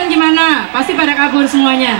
Tuhan gimana? Pasti pada kabur semuanya.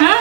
Hah?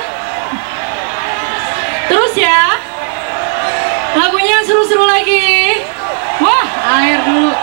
Terus ya? Lagunya seru-seru lagi. Wah, air dulu.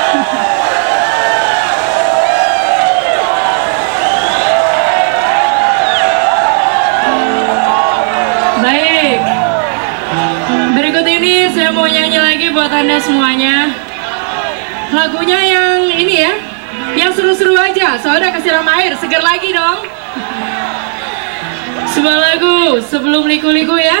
Sebuah lagu sebelum liku-liku ya.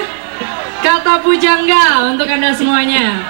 Kata pujangga untuk Anda semuanya.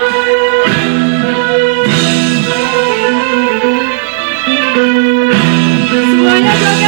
Semuanya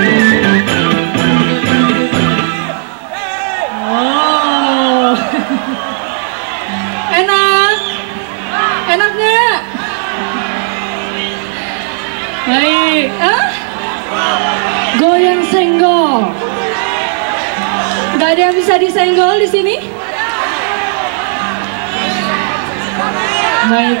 Baik.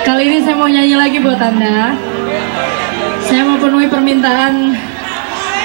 Kali ini saya mau nyanyi lagi buat Anda. Saya mau penuhi permintaan.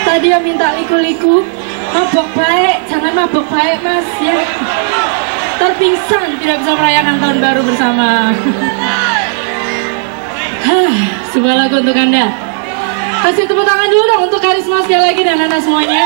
Tadi yang minta liku-liku, mabok baik, jangan mabok baik mas ya. Terpingsan tidak bisa merayakan tahun baru bersama. Hah, sebuah lagu untuk Anda. Kasih tepuk tangan dulu dong untuk Karisma sekali lagi dan Anda semuanya.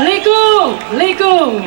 Liku, liku.